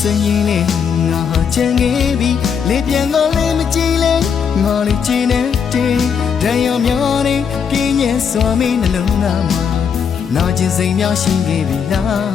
စရင်နဲ့ငါဟာချန်ခဲ့ပြီလေပြန်တော့လည်းမကြည့်လဲငါလေးချင်တဲ့တင်တန်ရောင်များနဲ့ပြင်းညံစွာမင်းနှလုံးသားမှာနာကျင်စိမ်များရှိခဲ့ပြီလား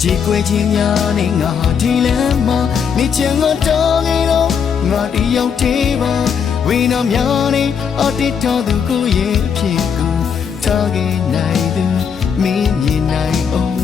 ကြည်ကွယ်ခြင်းများနဲ့ငါဟာဒီလမ်းမှာနေချင်တော့ငယ်တော့ငါတယောက်တည်းပါဝိနာများနဲ့အတိတ်တော်သူကိုရဲ့အဖြစ်ကိုထားခဲ့နိုင်သူမင်းမြင်နိုင်အောင်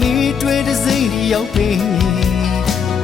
မီတွေ့တဲ့စိတ်ရောက်ပြီ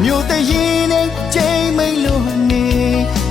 မြို့တရင်နဲ့ချိန်မိန်လို့နေ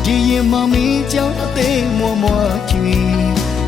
ဒီရင်မမီကြောင်းအသေးမွားမွားချွေ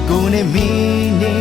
ကိုနဲ့မင်းနေ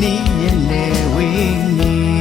နေရလေဝင်းနေ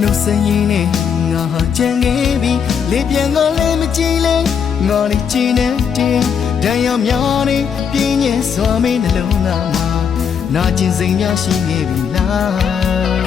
နှုတ်ဆက်ရင်းနဲ့ငါဟာကြံခဲ့ပြီလေပြန်တော့လည်းမကြည့်လဲငါလေးချင်တဲ့တင်တန်ရောင်များနဲ့ပြင်းညံစွာမင်းနှလုံးသားမှာနာကျင်စိမ်များရှိနေပြီလား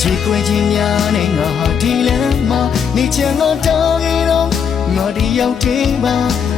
ချီကွယ်ခြင်းများနဲ့ငါဟာဒီလမ်းမှာနေချင်တော့တောင်းရင်တော့ငါဒီရောက်တဲ့ပါ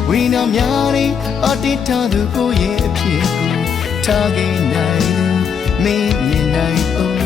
ဝိနာများနဲ့အတိတ်ထားသူကိုရဲ့အဖြစ်ကိုထားခဲ့နိုင်သူမင်းမြင်နိုင်အောင်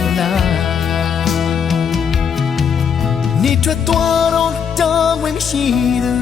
ထွက်သွားတော့တောင်းဝင်မရှိသူ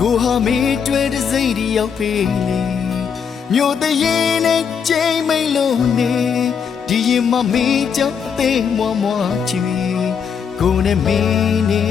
ကိုဟာမေးတွေ့တဲ့စိတ်တွေရောက်ပြီလေမြို့တရင်နဲ့ချိန်မိန်လို့နေဒီရင်မမေးကြောင့်အသေးမွားမွားချီကိုနဲ့မင်းနေ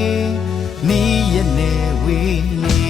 နီးရနေဝေးနေ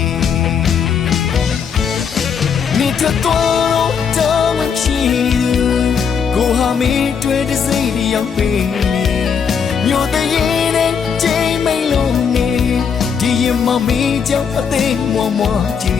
နေထွက်သွားတော့တောင်းဝင်မရှိသူကိုဟာမေးတွေ့တဲ့စိတ်တွေရောက်ပြီလေမြို့တရင်နဲ့ချိန်မိန်လို့နေဒီရင် မမေးကြောင့်အသေးမွားမွားချီ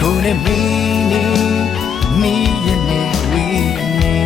ကိုနဲ့မင်းနေနီးရနေဝေးနေ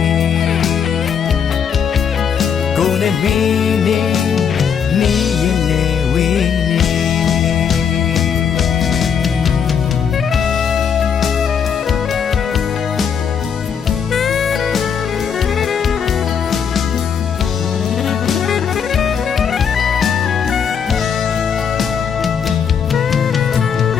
ကိုနဲ့မင်းနေ